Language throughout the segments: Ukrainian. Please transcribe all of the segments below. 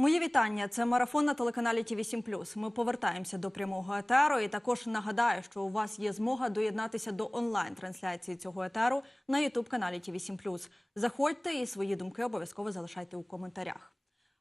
Мої вітання. Це марафон на телеканалі ТІВІ 7 Ми повертаємося до прямого етеру. І також нагадаю, що у вас є змога доєднатися до онлайн-трансляції цього етеру на Ютуб каналі ТІВІ 7 Заходьте і свої думки обов'язково залишайте у коментарях.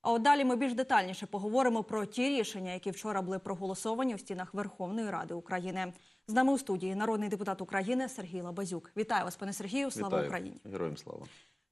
А от далі ми більш детальніше поговоримо про ті рішення, які вчора були проголосовані у стінах Верховної Ради України. З нами у студії народний депутат України Сергій Лабазюк. Вітаю вас, пане Сергію. Слава Вітаю. Україні! Героям слава.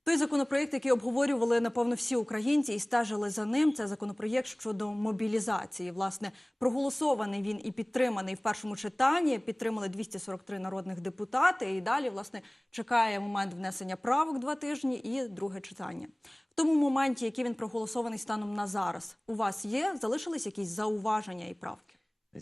Той законопроєкт, який обговорювали напевно всі українці і стежили за ним, це законопроєкт щодо мобілізації. Власне, проголосований він і підтриманий в першому читанні. Підтримали 243 народних депутати. І далі, власне, чекає момент внесення правок два тижні і друге читання. В тому моменті, який він проголосований станом на зараз, у вас є залишились якісь зауваження і правки?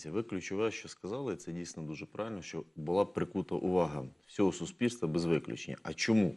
Ви ключове, що сказали, це дійсно дуже правильно, що була прикута увага всього суспільства без виключення. А чому?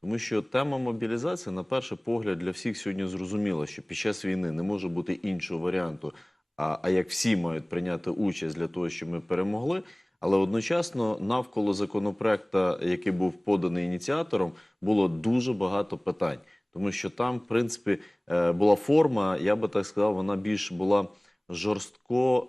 Тому що тема мобілізації, на перший погляд, для всіх сьогодні зрозуміла, що під час війни не може бути іншого варіанту, а, а як всі мають прийняти участь для того, щоб ми перемогли. Але одночасно навколо законопроекту, який був поданий ініціатором, було дуже багато питань. Тому що там, в принципі, е, була форма, я би так сказав, вона більш була жорстко,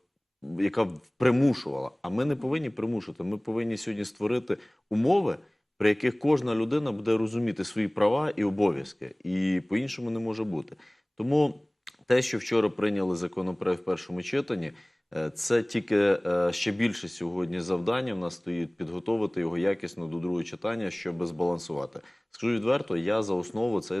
е, яка примушувала. А ми не повинні примушувати. Ми повинні сьогодні створити умови, при яких кожна людина буде розуміти свої права і обов'язки. І по-іншому не може бути. Тому те, що вчора прийняли законопроект в першому читанні, е, це тільки е, ще більше сьогодні завдання в нас стоїть підготовити його якісно до другого читання, щоб збалансувати. Скажу відверто, я за основу цей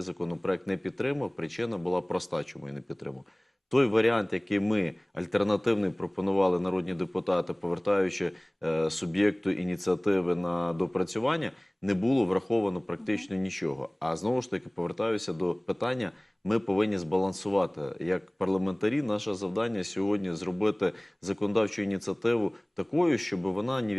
законопроект не підтримав. Причина була проста, чому я не підтримав. Той варіант, який ми альтернативний пропонували народні депутати, повертаючи е, суб'єкту ініціативи на допрацювання, не було враховано практично нічого. А знову ж таки повертаюся до питання. Ми повинні збалансувати як парламентарі. Наше завдання сьогодні зробити законодавчу ініціативу такою, щоб вона ні в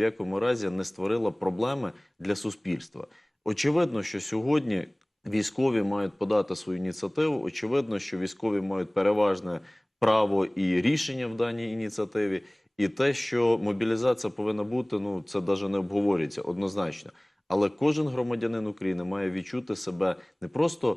якому разі не створила проблеми для суспільства. Очевидно, що сьогодні військові мають подати свою ініціативу. Очевидно, що військові мають переважне право і рішення в даній ініціативі. І те, що мобілізація повинна бути, ну це навіть не обговорюється однозначно. Але кожен громадянин України має відчути себе не просто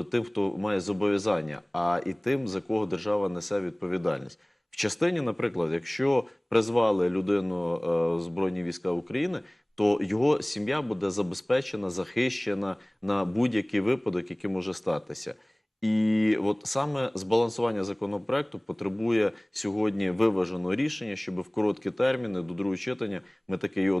тим, хто має зобов'язання, а і тим, за кого держава несе відповідальність. В частині, наприклад, якщо призвали людину е, Збройні війська України, то його сім'я буде забезпечена, захищена на будь-який випадок, який може статися. І от саме збалансування законопроекту потребує сьогодні виваженого рішення, щоб в короткі терміни до другого читання ми таки його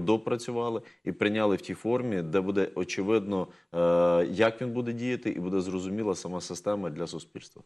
допрацювали і прийняли в тій формі, де буде очевидно, е, як він буде діяти, і буде зрозуміла сама система для суспільства.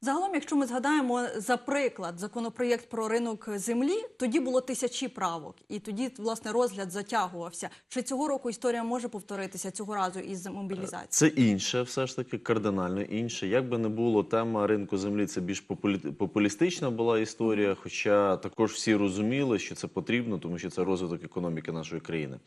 Загалом, якщо ми згадаємо за приклад законопроєкт про ринок землі, тоді було тисячі правок, і тоді власне розгляд затягувався. Чи цього року історія може повторитися цього разу із мобілізацією? Це інше, все ж таки кардинально інше. Як би не було, тема ринку землі це більш популі- популістична була історія. Хоча також всі розуміли, що це потрібно, тому що це розвиток економіки нашої країни.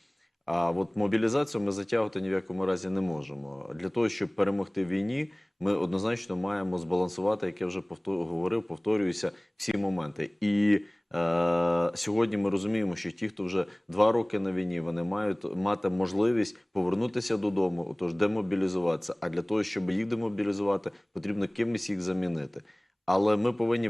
А от мобілізацію ми затягувати ні в якому разі не можемо. Для того, щоб перемогти в війні, ми однозначно маємо збалансувати, як я вже повтор- говорив, повторююся, всі моменти. І е, сьогодні ми розуміємо, що ті, хто вже два роки на війні, вони мають мати можливість повернутися додому, отож демобілізуватися. А для того, щоб їх демобілізувати, потрібно кимось їх замінити. Але ми повинні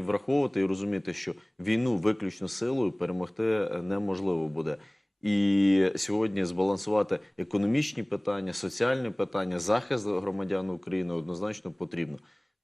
враховувати і розуміти, що війну виключно силою перемогти е, неможливо буде. І сьогодні збалансувати економічні питання, соціальні питання, захист громадян України однозначно потрібно.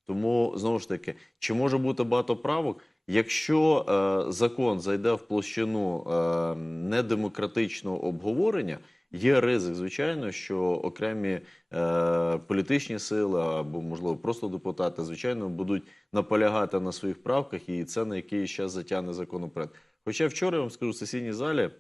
Тому знову ж таки, чи може бути багато правок? Якщо е, закон зайде в площину е, недемократичного обговорення, є ризик, звичайно, що окремі е, політичні сили або, можливо, просто депутати, звичайно, будуть наполягати на своїх правках, і це на якийсь час затягне законопроект. Хоча вчора я вам скажу в сесійній залі.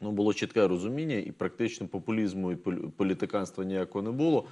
Ну, було чітке розуміння, і практично популізму і полі- політиканства ніякого не було.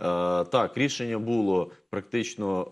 Е, так, рішення було практично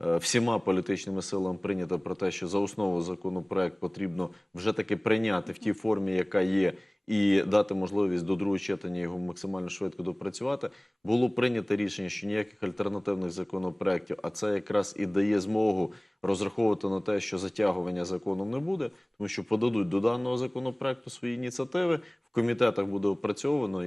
е, е, всіма політичними силами прийнято про те, що за основу законопроект потрібно вже таки прийняти в тій формі, яка є, і дати можливість до другого читання його максимально швидко допрацювати, було прийнято рішення, що ніяких альтернативних законопроєктів, а це якраз і дає змогу розраховувати на те, що затягування законом не буде, тому що подадуть до даного законопроекту свої ініціативи. В комітетах буде опрацьовано,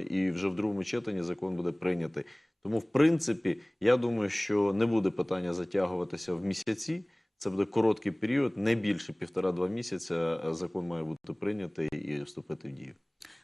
і вже в другому читанні закон буде прийнятий. Тому, в принципі, я думаю, що не буде питання затягуватися в місяці. Це буде короткий період, не більше півтора-два місяця. е, Закон має бути прийнятий і вступити в дію.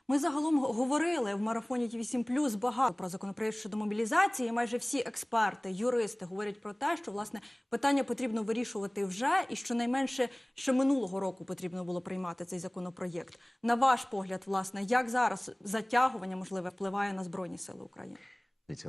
Ми загалом говорили в марафоні ТВ 7 багато про законопроєкт щодо мобілізації. Майже всі експерти, юристи говорять про те, що власне питання потрібно вирішувати вже, і щонайменше ще минулого року потрібно було приймати цей законопроєкт. На ваш погляд, власне, як зараз затягування можливе впливає на збройні сили України?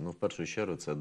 Ну в першу чергу це е,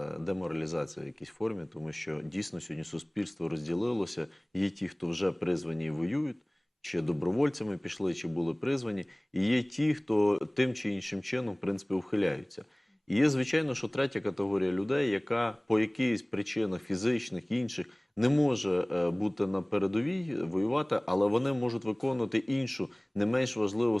деморалізація в якійсь формі, тому що дійсно сьогодні суспільство розділилося. Є ті, хто вже призвані і воюють, чи добровольцями пішли, чи були призвані, і є ті, хто тим чи іншим чином, в принципі, ухиляються. І є, звичайно, що третя категорія людей, яка по якихось причинах фізичних інших не може е, бути на передовій воювати, але вони можуть виконувати іншу, не менш важливу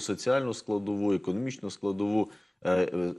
соціальну складову, економічну складову,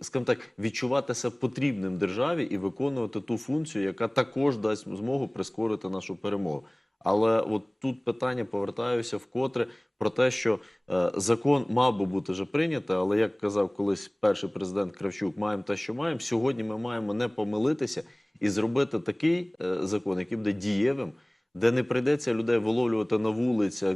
скажімо так, відчувати себе потрібним державі і виконувати ту функцію, яка також дасть змогу прискорити нашу перемогу. Але от тут питання повертаюся вкотре про те, що е, закон мав би бути вже прийнятий, але як казав колись перший президент Кравчук, маємо те, що маємо. Сьогодні ми маємо не помилитися і зробити такий е, закон, який буде дієвим, де не прийдеться людей виловлювати на вулицях,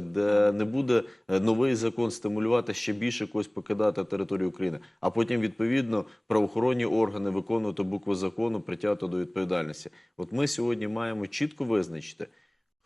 де не буде е, новий закон стимулювати ще більше когось покидати територію України, а потім відповідно правоохоронні органи виконувати букву закону, притягти до відповідальності. От ми сьогодні маємо чітко визначити,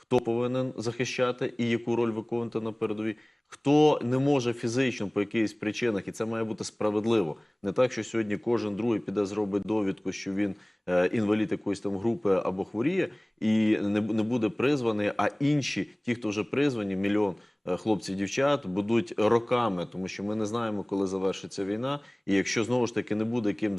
хто повинен захищати і яку роль виконувати на передовій. Хто не може фізично по якихось причинах, і це має бути справедливо. Не так, що сьогодні кожен другий піде зробить довідку, що він е, інвалід якоїсь там групи або хворіє, і не, буде призваний. А інші, ті, хто вже призвані, мільйон е, хлопців, дівчат, будуть роками, тому що ми не знаємо, коли завершиться війна. І якщо знову ж таки не буде ким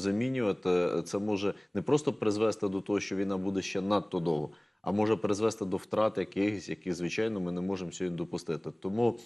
замінювати, е, це може не просто призвести до того, що війна буде ще надто довго, а може призвести до втрат якихось, які звичайно ми не можемо сьогодні допустити. Тому.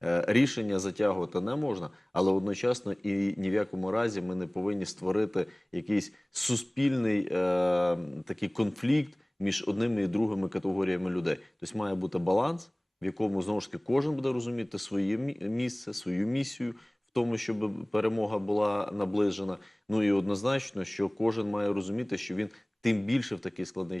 Е, Рішення затягувати не можна, але одночасно і ні в якому разі ми не повинні створити якийсь суспільний е, такий конфлікт між одними і другими категоріями людей. Тобто має бути баланс, в якому знову ж таки кожен буде розуміти своє місце, свою місію в тому, щоб перемога була наближена. Ну і однозначно, що кожен має розуміти, що він тим більше в такий складний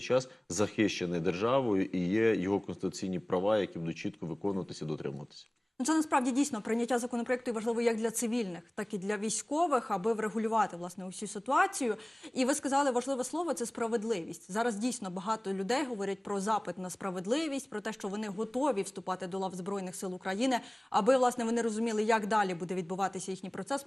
час захищений державою і є його конституційні права, які будуть чітко виконуватися дотримуватися. Ну, це насправді дійсно прийняття законопроекту важливо як для цивільних, так і для військових, аби врегулювати власне усю ситуацію. І ви сказали важливе слово це справедливість. Зараз дійсно багато людей говорять про запит на справедливість, про те, що вони готові вступати до лав збройних сил України, аби власне вони розуміли, як далі буде відбуватися їхній процес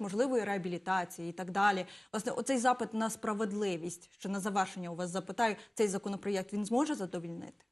можливої реабілітації і так далі. Власне, оцей запит на справедливість, що на завершення у вас запитаю, цей законопроєкт він зможе задовільнити.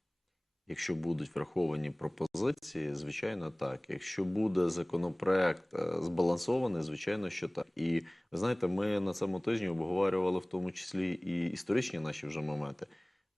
Якщо будуть враховані пропозиції, звичайно, так. Якщо буде законопроект е, збалансований, звичайно, що так. І ви знаєте, ми на цьому тижні обговорювали в тому числі і історичні наші вже моменти.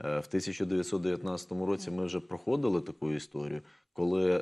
Е, В 1919 році ми вже проходили таку історію, коли е,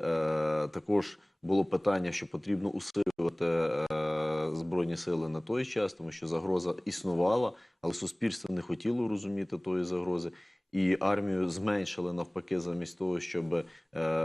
також було питання, що потрібно усилювати е, збройні сили на той час, тому що загроза існувала, але суспільство не хотіло розуміти тої загрози. І армію зменшили навпаки, замість того, щоб е,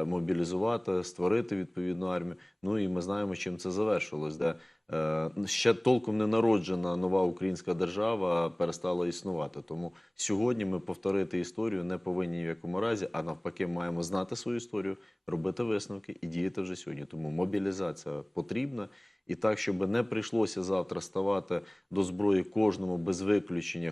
мобілізувати, створити відповідну армію. Ну і ми знаємо, чим це завершилось, де е, ще толком не народжена нова українська держава перестала існувати. Тому сьогодні ми повторити історію не повинні ні в якому разі, а навпаки, маємо знати свою історію, робити висновки і діяти вже сьогодні. Тому мобілізація потрібна. І так, щоб не прийшлося завтра ставати до зброї кожному без виключення,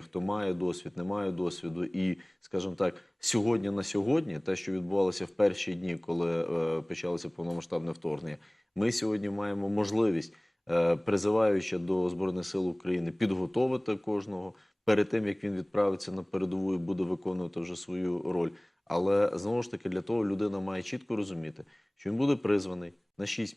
хто має досвід, не має досвіду. І, скажімо так, сьогодні на сьогодні, те, що відбувалося в перші дні, коли е, почалося повномасштабне вторгнення, ми сьогодні маємо можливість, е, призиваючи до Збройних сил України, підготовити кожного перед тим, як він відправиться на передову і буде виконувати вже свою роль. Але знову ж таки, для того людина має чітко розуміти, що він буде призваний на 6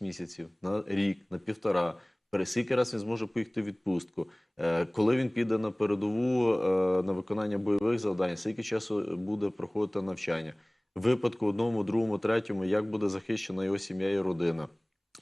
місяців, на рік, на півтора. Скільки раз він зможе поїхати в відпустку, Е, коли він піде на передову е, на виконання бойових завдань, скільки часу буде проходити навчання. Випадку одному, другому, третьому, як буде захищена його сім'я і родина.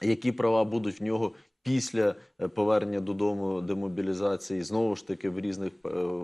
які права будуть в нього після е, повернення додому демобілізації, знову ж таки в різних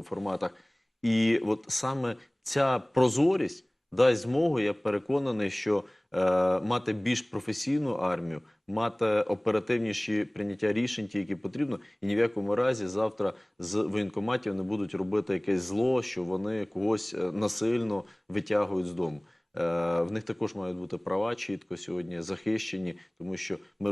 форматах. І от саме ця прозорість дасть змогу, я переконаний, що е, мати більш професійну армію, мати оперативніші прийняття рішень, ті, які потрібно, і ні в якому разі завтра з воєнкоматів не будуть робити якесь зло, що вони когось е, насильно витягують з дому. Е, В них також мають бути права чітко сьогодні захищені, тому що ми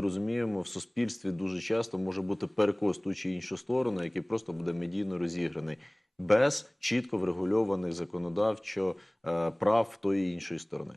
розуміємо, в суспільстві дуже часто може бути перекос ту чи іншу сторону, який просто буде медійно розіграний без чітко врегульованих законодавчо е, прав тої іншої сторони.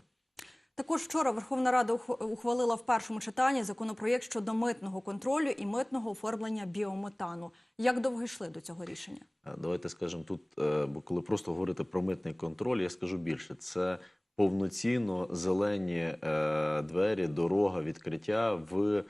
Також вчора Верховна Рада ух- ухвалила в першому читанні законопроєкт щодо митного контролю і митного оформлення біометану. Як довго йшли до цього рішення? Е, Давайте скажемо тут, бо коли просто говорити про митний контроль, я скажу більше. Це повноцінно зелені е, двері, дорога, відкриття в е,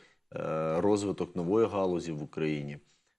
розвиток нової галузі в Україні,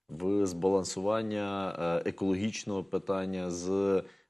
в збалансування е, екологічного питання з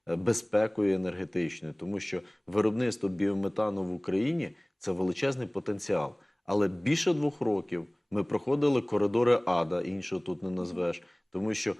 е, безпекою енергетичною, тому що виробництво біометану в Україні це величезний потенціал. Але більше двох років ми проходили коридори ада, іншого тут не назвеш, тому що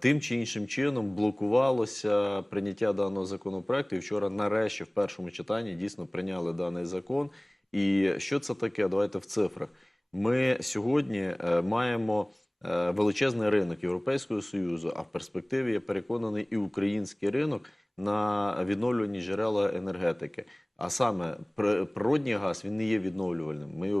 тим чи іншим чином блокувалося прийняття даного законопроекту. І вчора, нарешті, в першому читанні дійсно прийняли даний закон. І що це таке? Давайте в цифрах. Ми сьогодні е, маємо е, величезний ринок Європейського Союзу, а в перспективі я переконаний і український ринок на відновлювані джерела енергетики. А саме при- природній газ він не є відновлювальним. Ми його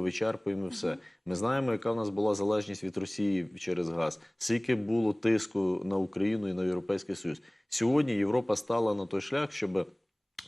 вичерпуємо і все. Ми знаємо, яка в нас була залежність від Росії через газ, скільки було тиску на Україну і на Європейський Союз. Сьогодні Європа стала на той шлях, щоб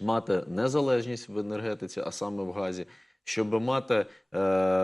мати незалежність в енергетиці, а саме в газі, щоб мати е,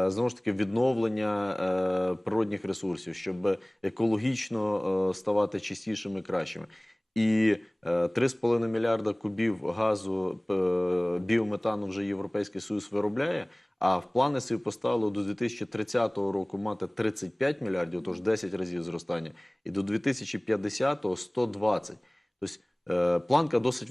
знову ж таки відновлення е, природних ресурсів, щоб екологічно е, ставати чистішими кращими. І е, 3,5 мільярда кубів газу е, біометану вже Європейський Союз виробляє. А в плани собі поставили до 2030 року мати 35 мільярдів, тож 10 разів зростання, і до 2050 – 120. Тобто е, планка досить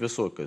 висока.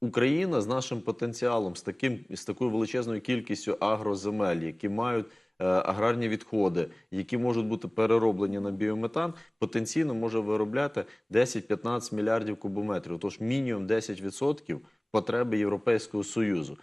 Україна з нашим потенціалом, з таким з такою величезною кількістю агроземель, які мають е, аграрні відходи, які можуть бути перероблені на біометан, потенційно може виробляти 10-15 мільярдів кубометрів. Тож мінімум 10% потреби Європейського Союзу.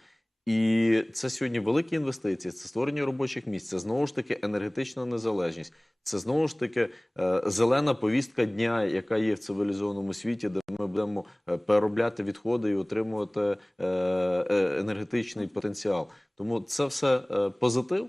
І це сьогодні великі інвестиції, це створення робочих місць, це знову ж таки енергетична незалежність, це знову ж таки е, зелена повістка дня, яка є в цивілізованому світі, де ми будемо е, переробляти відходи і отримувати е, е, енергетичний потенціал. Тому це все е, позитив.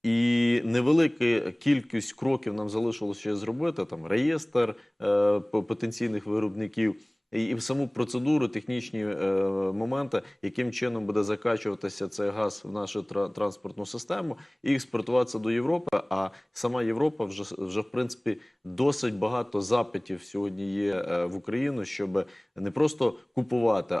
І невелика кількість кроків нам залишилося ще зробити. Там реєстр е, по- потенційних виробників, і, і в саму процедуру, технічні е, моменти, яким чином буде закачуватися цей газ в нашу тра- транспортну систему і експортуватися до Європи. А сама Європа вже вже в принципі досить багато запитів сьогодні є е, в Україну, щоб не просто купувати,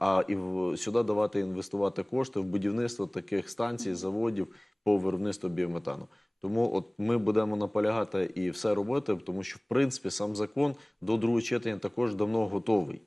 а і в, сюди давати інвестувати кошти в будівництво таких станцій, заводів по виробництву біометану. Тому от ми будемо наполягати і все робити, тому що в принципі сам закон до другого читання також давно готовий.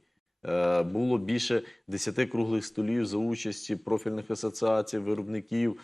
Е, було більше 10 круглих столів за участі профільних асоціацій, виробників,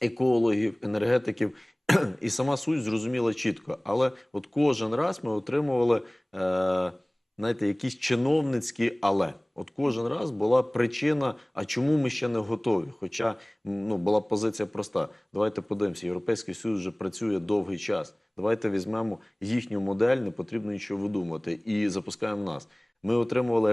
екологів, енергетиків. І сама суть зрозуміла чітко. Але от кожен раз ми отримували е, знаєте, якісь чиновницькі але. От кожен раз була причина, а чому ми ще не готові? Хоча ну, була позиція проста. Давайте подивимося, Європейський Союз вже працює довгий час. Давайте візьмемо їхню модель, не потрібно нічого видумувати, і запускаємо нас. Ми отримували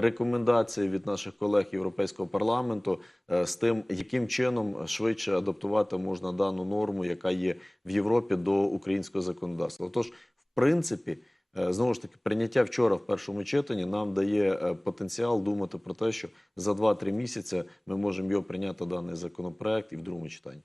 рекомендації від наших колег Європейського парламенту е, з тим, яким чином швидше адаптувати можна дану норму, яка є в Європі, до українського законодавства. Отож, в принципі, знову ж таки, прийняття вчора в першому читанні нам дає е, потенціал думати про те, що за 2-3 місяці ми можемо його прийняти даний законопроект і в другому читанні.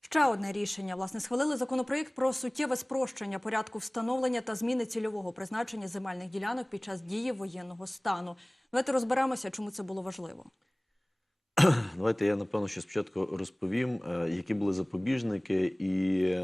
Ще одне рішення. Власне, схвалили законопроєкт про суттєве спрощення порядку встановлення та зміни цільового призначення земельних ділянок під час дії воєнного стану. Давайте розберемося, чому це було важливо. Давайте я напевно що спочатку розповім, е, які були запобіжники і е,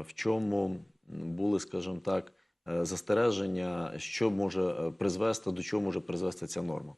в чому були, скажімо так, е, застереження, що може е, призвести, до чого може призвести ця норма.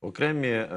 Окремі е,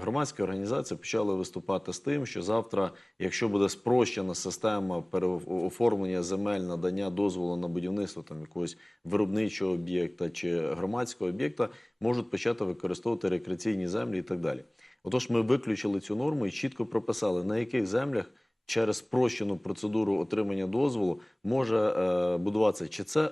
громадські організації почали виступати з тим, що завтра, якщо буде спрощена система переоформлення земель, надання дозволу на будівництво там якогось виробничого об'єкта чи громадського об'єкта, можуть почати використовувати рекреаційні землі і так далі. Отож, ми виключили цю норму і чітко прописали, на яких землях через спрощену процедуру отримання дозволу може е, будуватися. Чи це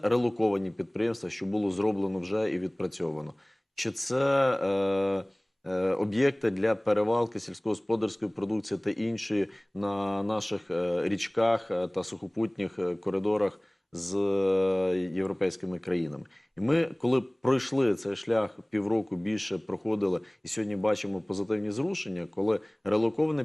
релоковані підприємства, що було зроблено вже і відпрацьовано, чи це е, е, об'єкти для перевалки сільськогосподарської продукції та іншої на наших річках та сухопутніх коридорах з е, європейськими країнами. І ми, коли пройшли цей шлях півроку більше проходили, і сьогодні бачимо позитивні зрушення, коли релоковане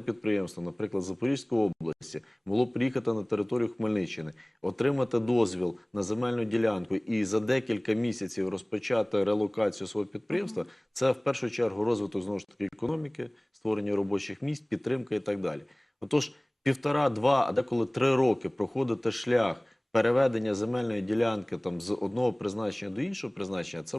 підприємство, наприклад, Запорізької області, могло приїхати на територію Хмельниччини, отримати дозвіл на земельну ділянку і за декілька місяців розпочати релокацію свого підприємства, це в першу чергу розвиток знову ж таки економіки, створення робочих місць, підтримка і так далі. Отож, півтора, два, а деколи три роки проходити шлях переведення земельної ділянки там з одного призначення до іншого призначення, це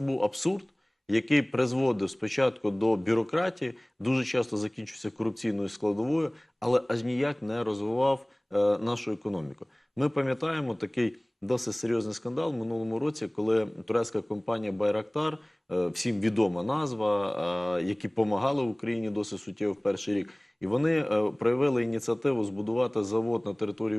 був абсурд, який призводив спочатку до бюрократії, дуже часто закінчився корупційною складовою, але аж ніяк не розвивав е, нашу економіку. Ми пам'ятаємо такий досить серйозний скандал в минулому році, коли турецька компанія Байрактар, е, всім відома назва, е, які допомагали Україні досить суттєво в перший рік. І вони е, проявили ініціативу збудувати завод на території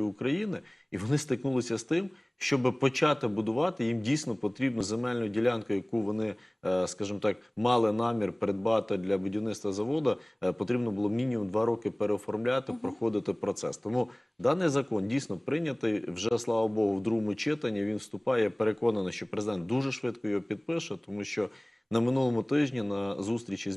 України, і вони стикнулися з тим, щоб почати будувати, їм дійсно потрібну земельну ділянку, яку вони, е, скажімо так, мали намір придбати для будівництва заводу. е, Потрібно було мінімум два роки переоформляти, проходити процес. Тому даний закон дійсно прийнятий вже слава Богу в другому читанні. Він вступає. Я переконаний, що президент дуже швидко його підпише, тому що на минулому тижні на зустрічі з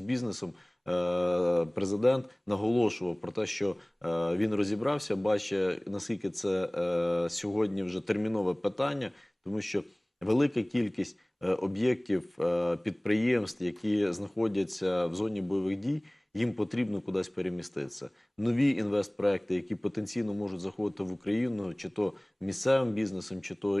бізнесом е, президент наголошував про те, що е, він розібрався, бачить наскільки це е, сьогодні вже термінове питання, тому що велика кількість об'єктів підприємств, які знаходяться в зоні бойових дій. Їм потрібно кудись переміститися. Нові інвестпроекти, які потенційно можуть заходити в Україну, чи то місцевим бізнесом, чи то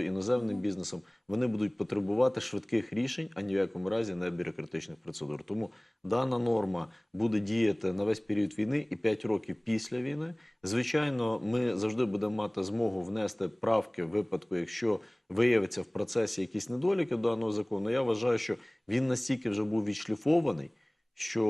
іноземним бізнесом, вони будуть потребувати швидких рішень, а ні в якому разі не бюрократичних процедур. Тому дана норма буде діяти на весь період війни і 5 років після війни. Звичайно, ми завжди будемо мати змогу внести правки в випадку, якщо виявиться в процесі якісь недоліки даного закону. Я вважаю, що він настільки вже був відшліфований що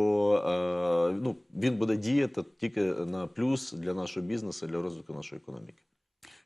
е, ну, він буде діяти тільки на плюс для нашого бізнесу, для розвитку нашої економіки.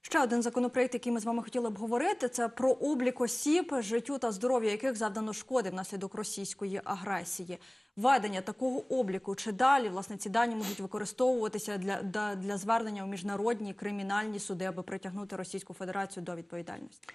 Ще один законопроект, який ми з вами хотіли б говорити, це про облік осіб, життю та здоров'ю яких завдано шкоди внаслідок російської агресії. Введення такого обліку чи далі власне ці дані можуть використовуватися для, для звернення у міжнародні кримінальні суди, аби притягнути Російську Федерацію до відповідальності.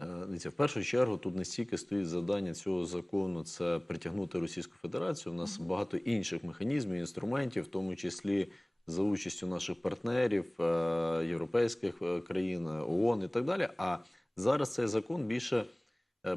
Е, Дивіться, в першу чергу тут не стільки стоїть завдання цього закону це притягнути Російську Федерацію. У нас багато інших механізмів, інструментів, в тому числі за участю наших партнерів, е, європейських е, країн, ООН і так далі. А зараз цей закон більше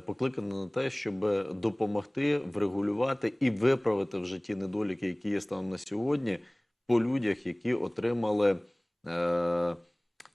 покликаний на те, щоб допомогти врегулювати і виправити в житті недоліки, які є станом на сьогодні, по людях, які отримали. Е,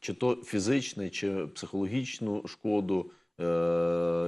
чи то фізичну, чи психологічну шкоду е,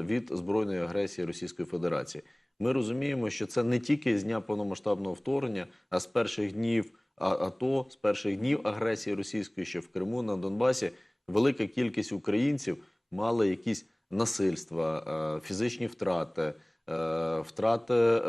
від збройної агресії Російської Федерації. Ми розуміємо, що це не тільки з дня повномасштабного вторгнення, а з перших днів АТО, з перших днів агресії російської, ще в Криму на Донбасі, велика кількість українців мали якісь насильства, е, фізичні втрати, е, втрати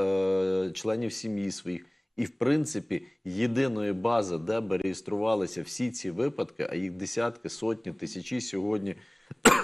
членів сім'ї своїх. І, в принципі, єдиної бази, де би реєструвалися всі ці випадки, а їх десятки, сотні, тисячі сьогодні,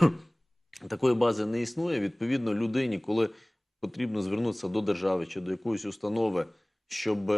такої бази не існує. Відповідно, людині, коли потрібно звернутися до держави чи до якоїсь установи, щоб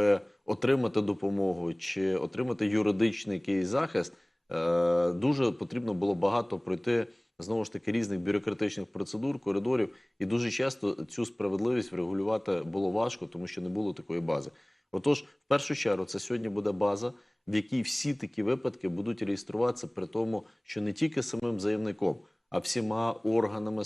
отримати допомогу чи отримати юридичний якийсь захист, е, дуже потрібно було багато пройти знову ж таки різних бюрократичних процедур, коридорів, і дуже часто цю справедливість врегулювати було важко, тому що не було такої бази. Отож, в першу чергу, це сьогодні буде база, в якій всі такі випадки будуть реєструватися при тому, що не тільки самим заявником, а всіма органами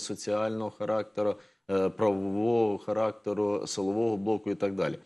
соціального характеру, е, правового характеру, силового блоку і так далі.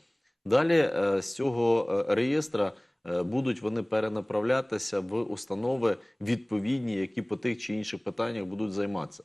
Далі е, з цього е, реєстра будуть вони перенаправлятися в установи відповідні, які по тих чи інших питаннях будуть займатися.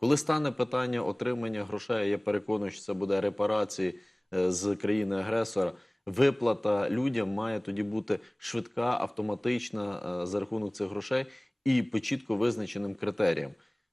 Коли стане питання отримання грошей, я переконаний, що це буде репарації з країни-агресора. Виплата людям має тоді бути швидка, автоматична е, за рахунок цих грошей і по чітко визначеним критеріям.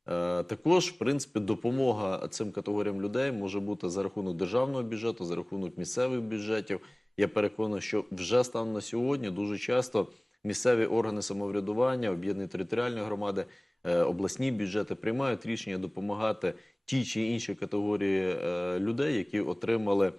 Е, Також, в принципі, допомога цим категоріям людей може бути за рахунок державного бюджету, за рахунок місцевих бюджетів. Я переконаний, що вже станом на сьогодні дуже часто місцеві органи самоврядування, об'єднані територіальні громади, е, обласні бюджети приймають рішення допомагати тій чи іншій категорії людей, які отримали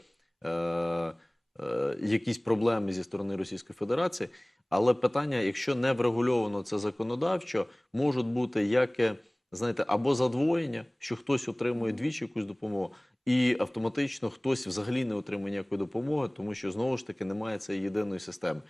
якісь проблеми зі сторони Російської Федерації. Але питання, якщо не врегульовано це законодавчо, можуть бути як е, знаєте, або задвоєння, що хтось отримує двічі якусь допомогу, і автоматично хтось взагалі не отримує ніякої допомоги, тому що знову ж таки немає цієї єдиної системи.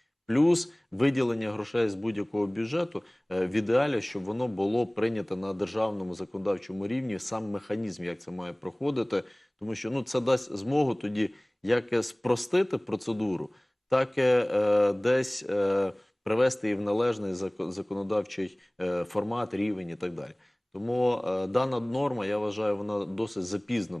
Плюс виділення грошей з будь-якого бюджету е, в ідеалі, щоб воно було прийнято на державному законодавчому рівні, сам механізм, як це має проходити, тому що ну це дасть змогу тоді як спростити процедуру, так і е, десь е, привести її в належний зако- законодавчий е, формат, рівень і так далі. Тому дана норма, я вважаю, вона досить запізно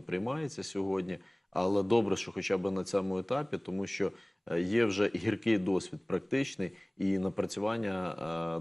приймається сьогодні, але добре, що хоча б на цьому етапі, тому що є вже гіркий досвід практичний, і напрацювання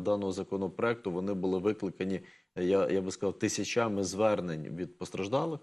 даного законопроекту вони були викликані, я би сказав, тисячами звернень від постраждалих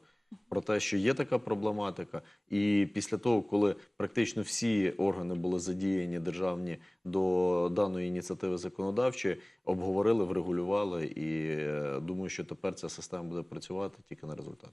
про те, що є така проблематика, і після того, коли практично всі органи були задіяні державні до даної ініціативи законодавчої, обговорили, врегулювали, і е, думаю, що тепер ця система буде працювати тільки на результат.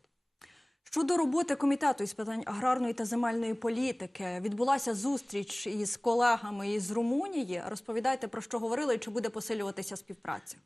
Щодо роботи комітету із питань аграрної та земельної політики, відбулася зустріч із колегами із Румунії. Розповідайте про що говорили і чи буде посилюватися співпраця.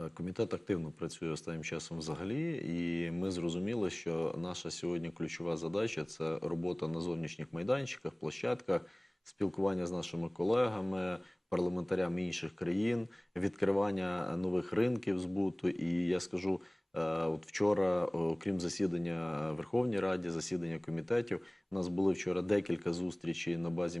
Е, Комітет активно працює останнім часом взагалі, і ми зрозуміли, що наша сьогодні ключова задача це робота на зовнішніх майданчиках, площадках, спілкування з нашими колегами, парламентарями інших країн, відкривання нових ринків збуту. І я скажу, е, от вчора, окрім засідання Верховній Раді, засідання комітетів, у нас були вчора декілька зустрічей на базі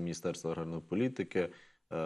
Міністерства аграрної політики. Е,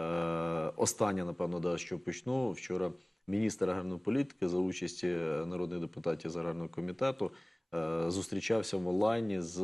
Остання, напевно, да, що почну вчора. Міністр аграрної політики за участі народних депутатів з аграрного комітету е, зустрічався в онлайні з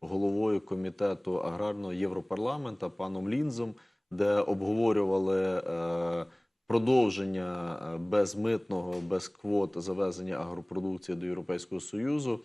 головою комітету аграрного Європарламента паном Лінзом, де обговорювали е, продовження е, безмитного, без квот завезення агропродукції до Європейського Союзу.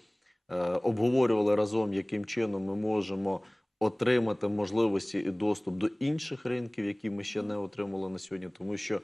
Е, Обговорювали разом, яким чином ми можемо отримати можливості і доступ до інших ринків, які ми ще не отримали на сьогодні, тому що е,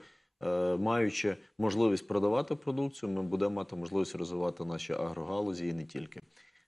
маючи можливість продавати продукцію, ми будемо мати можливість розвивати наші агрогалузі і не тільки.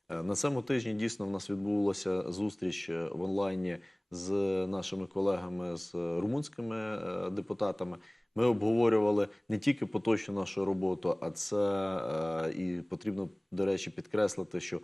Е, На цьому тижні дійсно в нас відбулася зустріч е, в онлайні з нашими колегами, з румунськими е, депутатами. Ми обговорювали не тільки поточну нашу роботу, а це е, і потрібно, до речі, підкреслити, що е,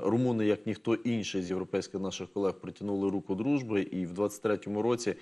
румуни, як ніхто інший з європейських наших колег, протягнули руку дружби, і в 23-му році е,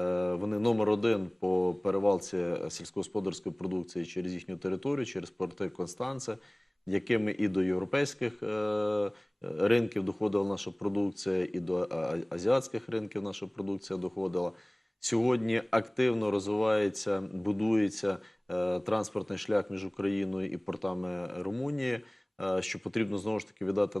вони номер один по перевалці сільськогосподарської продукції через їхню територію, через порти Констанце, якими і до європейських е, ринків доходила наша продукція, і до азіатських ринків наша продукція доходила. Сьогодні активно розвивається, будується е, транспортний шлях між Україною і портами Румунії. е, Що потрібно знову ж таки віддати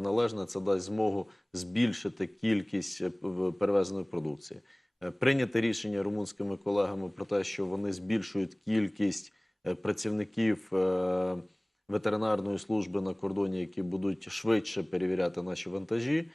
належне, це дасть змогу збільшити кількість е, перевезеної продукції. Е, Прийняте рішення румунськими колегами про те, що вони збільшують кількість е, працівників е, ветеринарної служби на кордоні, які будуть швидше перевіряти наші вантажі.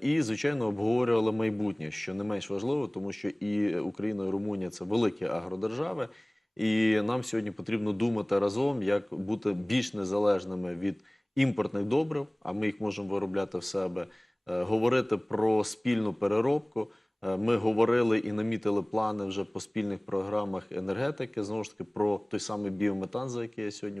І, звичайно, обговорювали майбутнє, що не менш важливо, тому що і Україна, і Румунія це великі агродержави, і нам сьогодні потрібно думати разом, як бути більш незалежними від імпортних добрив, а ми їх можемо виробляти в себе. Говорити про спільну переробку. Е, Ми говорили і намітили плани вже по спільних програмах енергетики. Знову ж таки, про той самий біометан, за який я сьогодні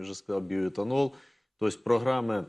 вже сказав, біоетанол. Тобто програми,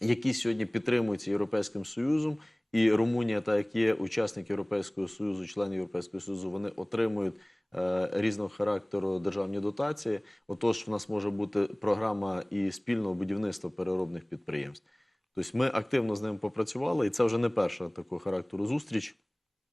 які сьогодні підтримуються Європейським Союзом, і Румунія, так як є учасник Європейського Союзу, член Європейського Союзу, вони отримують е, різного характеру державні дотації. Отож, в нас може бути програма і спільного будівництва переробних підприємств. Тобто ми активно з ними попрацювали, і це вже не перша такого характеру зустріч,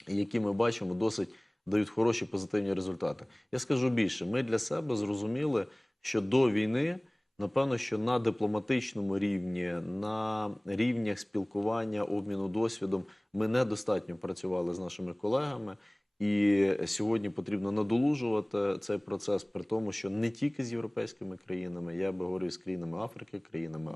які ми бачимо, досить дають хороші позитивні результати. Я скажу більше, ми для себе зрозуміли, що до війни Напевно, що на дипломатичному рівні, на рівнях спілкування, обміну досвідом ми недостатньо працювали з нашими колегами. І сьогодні потрібно надолужувати цей процес, при тому, що не тільки з європейськими країнами, я би говорив з країнами Африки, країнами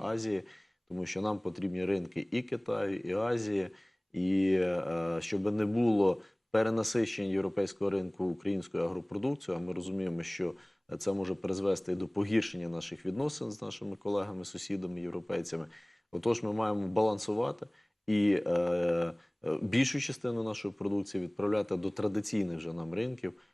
Азії, тому що нам потрібні ринки і Китаю, і Азії, і е, щоб не було перенасичення європейського ринку українською агропродукцією, а ми розуміємо, що це може призвести до погіршення наших відносин з нашими колегами, сусідами, європейцями. Отож, ми маємо балансувати і е, е, більшу частину нашої продукції відправляти до традиційних вже нам ринків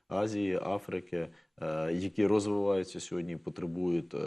Азії, Африки, е, які розвиваються сьогодні і потребують е,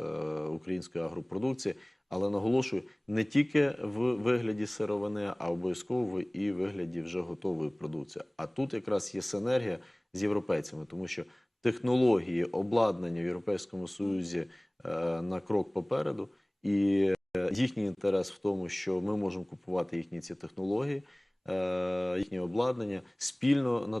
української агропродукції. Але наголошую, не тільки в вигляді сировини, а обов'язково і в вигляді вже готової продукції. А тут якраз є синергія з європейцями, тому що технології, обладнання в Європейському Союзі е, на крок попереду, і е, їхній інтерес в тому, що ми можемо купувати їхні ці технології, е, їхнє обладнання, спільно на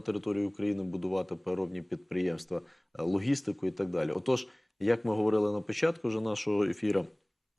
території України будувати переробні підприємства, логістику і так далі. Отож, як ми говорили на початку вже нашого ефіру,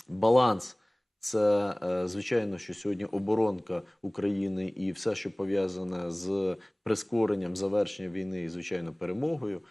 баланс. Це е, звичайно, що сьогодні оборонка України і все, що пов'язане з прискоренням завершення війни, і звичайно перемогою. Е,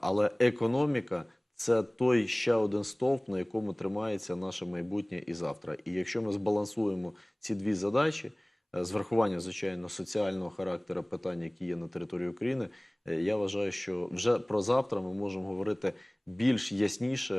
Але економіка це той ще один стовп, на якому тримається наше майбутнє і завтра. І якщо ми збалансуємо ці дві задачі, е, з врахуванням, звичайно, соціального характеру питань, які є на території України, я вважаю, що вже про завтра ми можемо говорити більш ясніше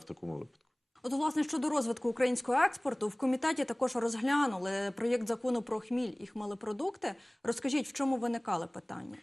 в такому випадку. От, власне, щодо розвитку українського експорту, в комітеті також розглянули проєкт закону про хміль і хмелепродукти. Розкажіть, в чому виникали питання?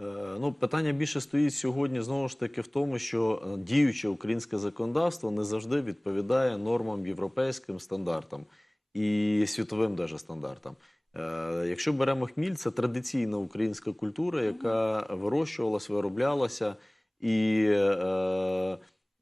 Е, Ну, питання більше стоїть сьогодні знову ж таки в тому, що е, діюче українське законодавство не завжди відповідає нормам європейським стандартам і світовим даже стандартам. Е, Якщо беремо хміль, це традиційна українська культура, яка вирощувалася, вироблялася і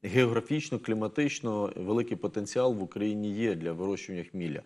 географічно, кліматично великий потенціал в Україні є для вирощування хміля.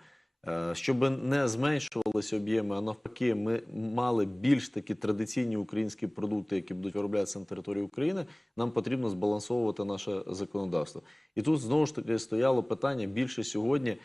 Е, Щоб не зменшувалися об'єми, а навпаки, ми мали більш такі традиційні українські продукти, які будуть вироблятися на території України, нам потрібно збалансовувати наше законодавство. І тут знову ж таки стояло питання більше сьогодні.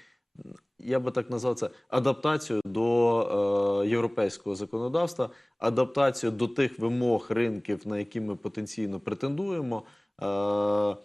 Я би так назвав це адаптацію до е, європейського законодавства, адаптацію до тих вимог ринків, на які ми потенційно претендуємо. Е,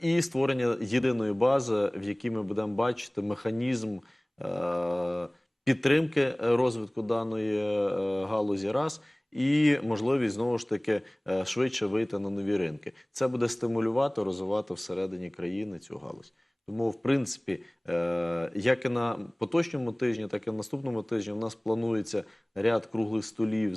і створення єдиної бази, в якій ми будемо бачити механізм е, підтримки е, розвитку даної е, галузі раз. І можливість знову ж таки е, швидше вийти на нові ринки. Це буде стимулювати, розвивати всередині країни цю галузь. Тому, в принципі, е, як і на поточному тижні, так і на наступному тижні, у нас планується ряд круглих столів,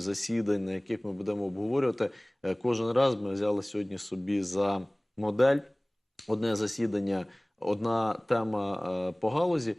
засідань, на яких ми будемо обговорювати. Е, Кожен раз ми взяли сьогодні собі за модель одне засідання, одна тема е, по галузі,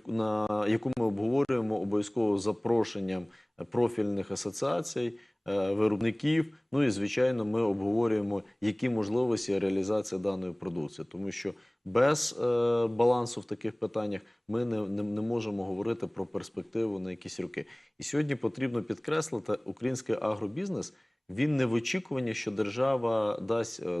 на яку ми обговорюємо обов'язково запрошенням профільних асоціацій, е, виробників. Ну і звичайно, ми обговорюємо, які можливості реалізації даної продукції, тому що без е, балансу в таких питаннях ми не, не, не можемо говорити про перспективу на якісь роки. І сьогодні потрібно підкреслити, український агробізнес він не в очікуванні, що держава дасть е,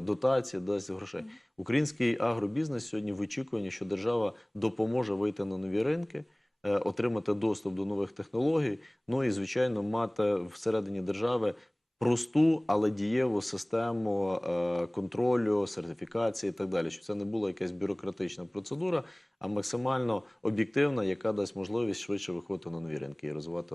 дотації, дасть грошей. Український агробізнес сьогодні в очікуванні, що держава допоможе вийти на нові ринки, е, отримати доступ до нових технологій. Ну і звичайно, мати всередині держави просту, але дієву систему е, контролю, сертифікації і так далі, щоб це не була якась бюрократична процедура, а максимально об'єктивна, яка дасть можливість швидше виходити на нові ринки і розвивати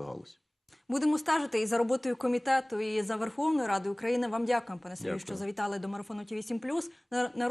галузь. Будемо стежити і за роботою комітету, і за Верховною Радою України. Вам дякуємо, пане Сергію, що завітали до марафону Ті 8+. На- на